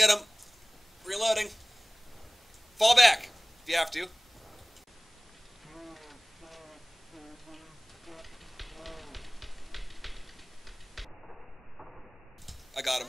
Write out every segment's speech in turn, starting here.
Get him! Reloading. Fall back if you have to. I got him.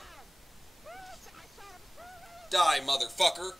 Die, motherfucker.